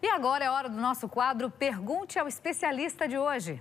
E agora é hora do nosso quadro Pergunte ao Especialista de hoje.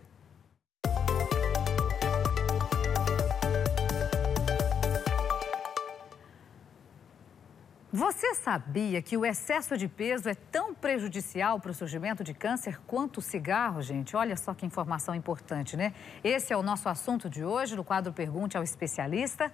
Você sabia que o excesso de peso é tão prejudicial para o surgimento de câncer quanto o cigarro, gente? Olha só que informação importante, né? Esse é o nosso assunto de hoje no quadro Pergunte ao Especialista.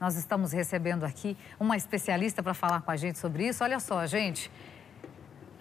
Nós estamos recebendo aqui uma especialista para falar com a gente sobre isso. Olha só, gente.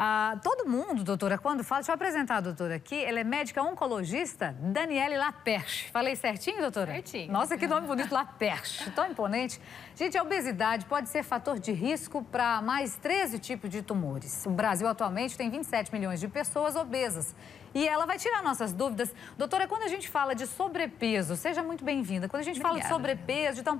Ah, todo mundo, doutora, quando fala, deixa eu apresentar a doutora aqui, ela é médica oncologista Daniele Laperche. Falei certinho, doutora? Certinho. Nossa, que nome bonito, Laperche, tão imponente. Gente, a obesidade pode ser fator de risco para mais 13 tipos de tumores. O Brasil atualmente tem 27 milhões de pessoas obesas. E ela vai tirar nossas dúvidas. Doutora, quando a gente fala de sobrepeso, seja muito bem-vinda. Quando a gente Obrigada. fala de sobrepeso, de estar um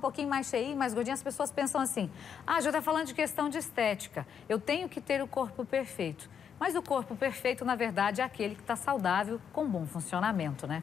pouquinho mais cheio, mais gordinha, as pessoas pensam assim: ah, já está falando de questão de estética. Eu tenho que ter o corpo perfeito. Mas o corpo perfeito, na verdade, é aquele que está saudável, com bom funcionamento, né?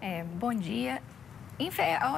É, bom dia.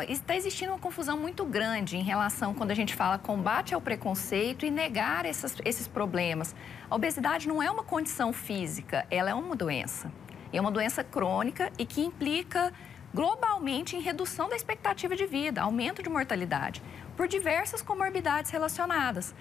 Está existindo uma confusão muito grande em relação quando a gente fala combate ao preconceito e negar essas, esses problemas. A obesidade não é uma condição física, ela é uma doença. É uma doença crônica e que implica globalmente em redução da expectativa de vida, aumento de mortalidade, por diversas comorbidades relacionadas.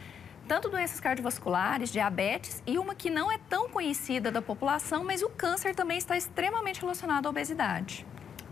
Tanto doenças cardiovasculares, diabetes e uma que não é tão conhecida da população, mas o câncer também está extremamente relacionado à obesidade.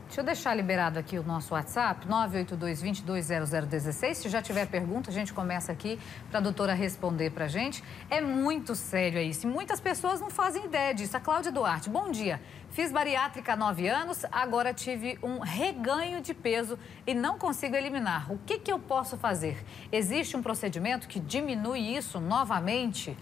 Deixa eu deixar liberado aqui o nosso WhatsApp, 982-220016. Se já tiver pergunta, a gente começa aqui para a doutora responder para a gente. É muito sério isso. E muitas pessoas não fazem ideia disso. A Cláudia Duarte, bom dia. Fiz bariátrica há nove anos, agora tive um reganho de peso e não consigo eliminar. O que, que eu posso fazer? Existe um procedimento que diminui isso novamente?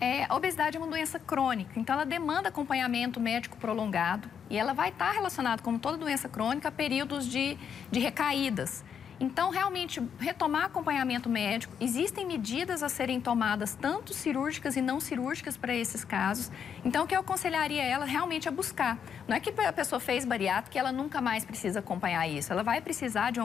É, a obesidade é uma doença crônica, então ela demanda acompanhamento médico prolongado e ela vai estar relacionada, como toda doença crônica, a períodos de, de recaídas. Então, realmente, retomar acompanhamento médico. Existem medidas a serem tomadas, tanto cirúrgicas e não cirúrgicas, para esses casos. Então, o que eu aconselharia ela realmente é buscar. Não é que a pessoa fez bariátrica que ela nunca mais precisa acompanhar isso. Ela vai precisar de um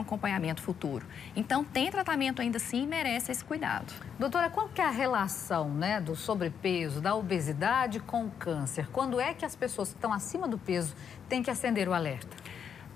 acompanhamento futuro. Então, tem tratamento ainda assim e merece esse cuidado. Doutora, qual que é a relação né, do sobrepeso, da obesidade com o câncer? Quando é que as pessoas que estão acima do peso têm que acender o alerta?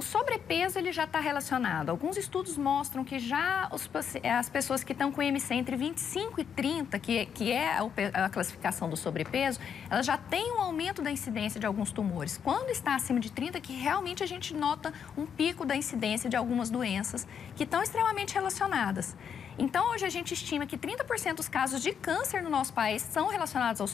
O sobrepeso ele já está relacionado. Alguns estudos mostram que já os, as pessoas que estão com IMC entre 25 e 30, que, que é a, a, classificação do sobrepeso, elas já têm um aumento da incidência de alguns tumores. Quando está acima de 30, que realmente a gente nota um pico da incidência de algumas doenças que estão extremamente relacionadas. Então, hoje a gente estima que 30% dos casos de câncer no nosso país são relacionados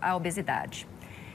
à obesidade.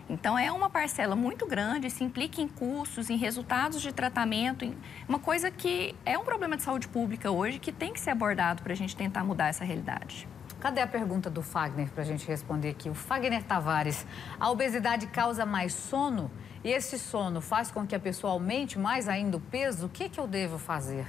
Então, é uma parcela muito grande, se implica em custos, em resultados de tratamento, em uma coisa que é um problema de saúde pública hoje que tem que ser abordado para a gente tentar mudar essa realidade. Cadê a pergunta do Fagner para a gente responder aqui? O Fagner Tavares, a obesidade causa mais sono e esse sono faz com que a pessoa aumente mais ainda o peso? O que, que eu devo fazer?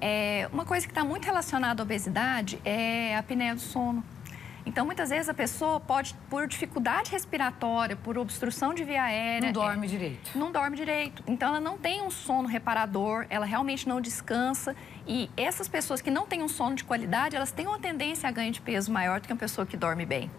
É, uma coisa que está muito relacionada à obesidade é a apneia do sono. Então, muitas vezes a pessoa pode, por dificuldade respiratória, por obstrução de via aérea. Não dorme é, direito. Não dorme direito. Então, ela não tem um sono reparador, ela realmente não descansa. E essas pessoas que não têm um sono de qualidade, elas têm uma tendência a ganho de peso maior do que uma pessoa que dorme bem.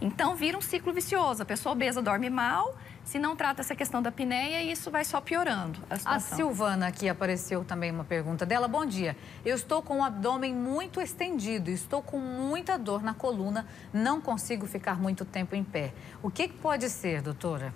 Então, vira um ciclo vicioso. A pessoa obesa dorme mal, se não trata essa questão da apneia, isso vai só piorando a situação. A Silvana aqui apareceu também uma pergunta dela. Bom dia. Eu estou com o abdômen muito estendido, estou com muita dor na coluna, não consigo ficar muito tempo em pé. O que pode ser, doutora?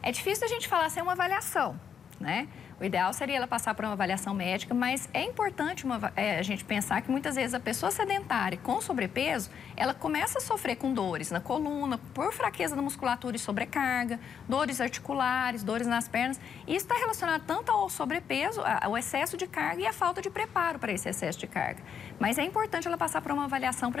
É difícil a gente falar sem uma avaliação, né? O ideal seria ela passar por uma avaliação médica, mas é importante uma, é, a gente pensar que muitas vezes a pessoa sedentária com sobrepeso, ela começa a sofrer com dores na coluna, por fraqueza da musculatura e sobrecarga, dores articulares, dores nas pernas. Isso está relacionado tanto ao sobrepeso, ao excesso de carga e à falta de preparo para esse excesso de carga. Mas é importante ela passar por uma avaliação para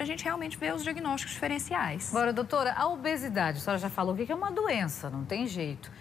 a gente realmente ver os diagnósticos diferenciais. Agora, doutora, a obesidade, a senhora já falou que é uma doença, não tem jeito.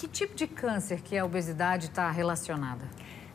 Que tipo de câncer que a obesidade está relacionada?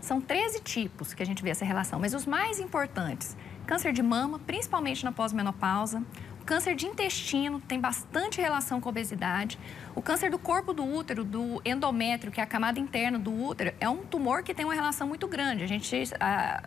São 13 tipos que a gente vê essa relação, mas os mais importantes: câncer de mama, principalmente na pós-menopausa, Câncer de intestino tem bastante relação com a obesidade. O câncer do corpo do útero, do endométrio, que é a camada interna do útero, é um tumor que tem uma relação muito grande. A gente a,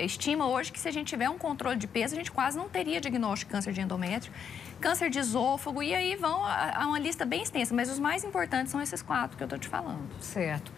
estima hoje que se a gente tiver um controle de peso, a gente quase não teria diagnóstico de câncer de endométrio. Câncer de esôfago, e aí vão a, a uma lista bem extensa, mas os mais importantes são esses quatro que eu estou te falando. Certo.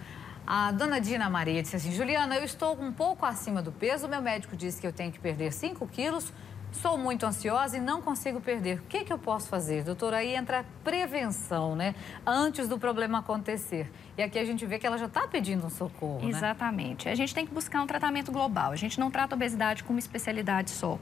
A dona Dina Maria disse assim, Juliana, eu estou um pouco acima do peso, meu médico disse que eu tenho que perder 5 quilos, Sou muito ansiosa e não consigo perder. O que, que eu posso fazer, doutora? Aí entra a prevenção, né? Antes do problema acontecer. E aqui a gente vê que ela já está pedindo um socorro. Né? Exatamente. Né? A gente tem que buscar um tratamento global. A gente não trata a obesidade como especialidade só.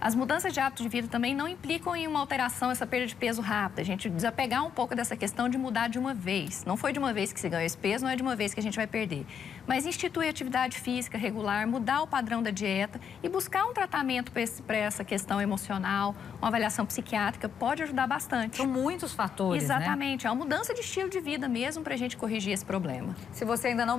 As mudanças de hábito de vida também não implicam em uma alteração, essa perda de peso rápida. A gente desapegar um pouco dessa questão de mudar de uma vez. Não foi de uma vez que se ganhou esse peso, não é de uma vez que a gente vai perder. Mas instituir atividade física regular, mudar o padrão da dieta e buscar um tratamento para essa questão emocional, uma avaliação psiquiátrica, pode ajudar bastante. São muitos fatores, né? Exatamente. Né? É uma mudança de estilo de vida mesmo para a gente corrigir esse problema. Se você ainda não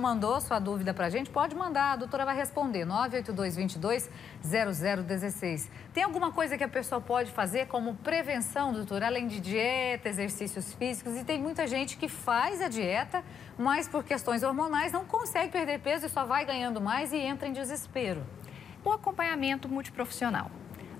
mandou sua dúvida para a gente, pode mandar. A doutora vai responder. 982 22 0016. Tem alguma coisa que a pessoa pode fazer como prevenção, doutor, além de dieta, exercícios físicos? E tem muita gente que faz a dieta, mas por questões hormonais não consegue perder peso e só vai ganhando mais e entra em desespero. O acompanhamento multiprofissional.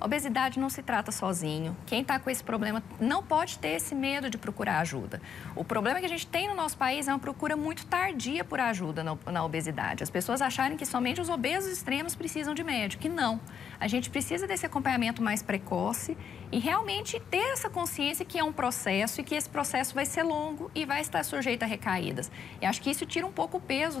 Obesidade não se trata sozinho. Quem está com esse problema não pode ter esse medo de procurar ajuda. O problema que a gente tem no nosso país é uma procura muito tardia por ajuda na, obesidade. As pessoas acharem que somente os obesos extremos precisam de médico, que não. A gente precisa desse acompanhamento mais precoce e realmente ter essa consciência que é um processo e que esse processo vai ser longo e vai estar sujeito a recaídas. E acho que isso tira um pouco o peso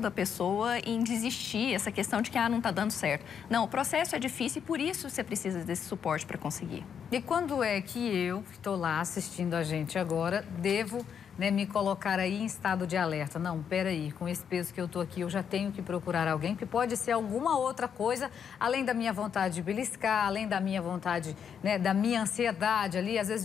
da pessoa em desistir, essa questão de que ah, não está dando certo. Não, o processo é difícil e por isso você precisa desse suporte para conseguir. E quando é que eu, que estou lá assistindo a gente agora, devo né, me colocar aí em estado de alerta. Não, peraí, com esse peso que eu estou aqui, eu já tenho que procurar alguém, que pode ser alguma outra coisa, além da minha vontade de beliscar, além da minha vontade, né, da minha ansiedade ali, às vezes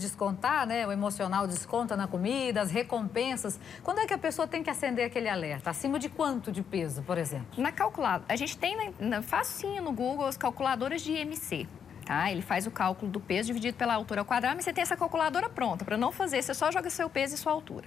descontar, né, o emocional desconta na comida, as recompensas. Quando é que a pessoa tem que acender aquele alerta? Acima de quanto de peso, por exemplo? Na calculada, a gente tem na, na, facinho no Google as calculadoras de IMC. Tá? Ele faz o cálculo do peso dividido pela altura ao quadrado, mas você tem essa calculadora pronta. Para não fazer, você só joga seu peso e sua altura.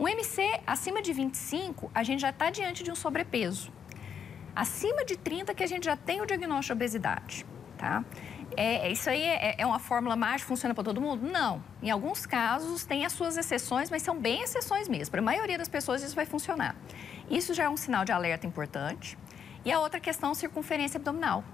Um MC acima de 25, a gente já está diante de um sobrepeso. Acima de 30, que a gente já tem o diagnóstico de obesidade. Tá? É, isso aí é, é uma fórmula mágica, funciona para todo mundo? Não. Em alguns casos tem as suas exceções, mas são bem exceções mesmo. Para a maioria das pessoas isso vai funcionar. Isso já é um sinal de alerta importante. E a outra questão, circunferência abdominal.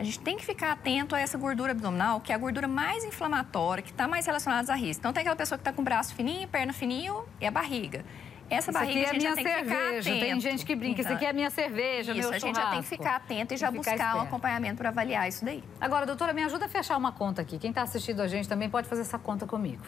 A gente tem que ficar atento a essa gordura abdominal, que é a gordura mais inflamatória, que está mais relacionada a risco. Então, tem aquela pessoa que está com o braço fininho, perna fininho e a barriga. Essa isso barriga aqui é a, gente minha cerveja. Tem gente que brinca, então, isso aqui é a minha cerveja, isso, meu a gente já tem que ficar atento e já buscar esperto. um acompanhamento para avaliar isso daí. Agora, doutora, me ajuda a fechar uma conta aqui. Quem está assistindo a gente também pode fazer essa conta comigo.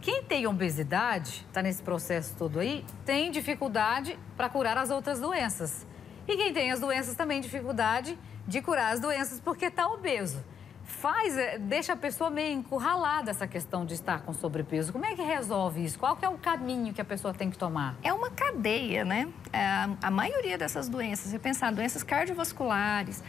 Quem tem obesidade, está nesse processo todo aí, tem dificuldade para curar as outras doenças. E quem tem as doenças também dificuldade de curar as doenças porque está obeso. Faz, eh, deixa a pessoa meio encurralada essa questão de estar com sobrepeso. Como é que resolve isso? Qual que é o caminho que a pessoa tem que tomar? É uma cadeia, né? É, a maioria dessas doenças, se pensar doenças cardiovasculares,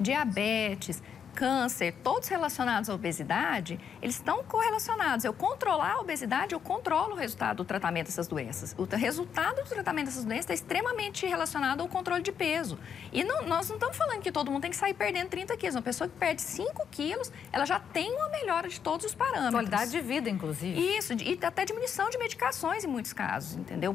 diabetes, câncer, todos relacionados à obesidade, eles estão correlacionados. Eu controlar a obesidade, eu controlo o resultado do tratamento dessas doenças. O resultado do tratamento dessas doenças está extremamente relacionado ao controle de peso. E não, nós não estamos falando que todo mundo tem que sair perdendo 30 quilos. Uma pessoa que perde 5 quilos, ela já tem uma melhora de todos os parâmetros. Qualidade de vida, inclusive. Isso, e até diminuição de medicações em muitos casos, entendeu?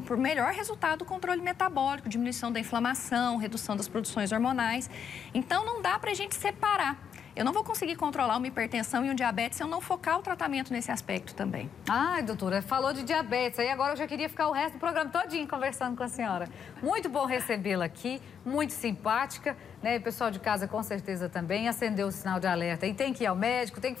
Por melhor resultado do controle metabólico, diminuição da inflamação, redução das produções hormonais. Então, não dá para a gente separar. Eu não vou conseguir controlar uma hipertensão e um diabetes se eu não focar o tratamento nesse aspecto também. Ai, doutora, falou de diabetes, aí agora eu já queria ficar o resto do programa todinho conversando com a senhora. Muito bom recebê-la aqui, muito simpática, né? O pessoal de casa com certeza também acendeu o sinal de alerta. E tem que ir ao médico, tem que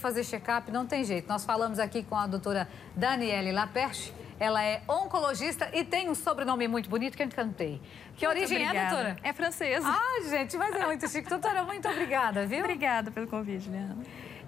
fazer check-up, não tem jeito. Nós falamos aqui com a doutora Daniele Laperche, ela é oncologista e tem um sobrenome muito bonito que eu encantei. Que muito origem é, obrigada. é, doutora? É francesa. Ah, gente, mas é muito chique. Doutora, muito obrigada, viu? Obrigada pelo convite, Liana.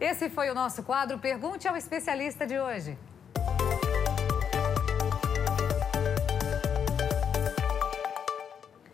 Esse foi o nosso quadro Pergunte ao Especialista de hoje.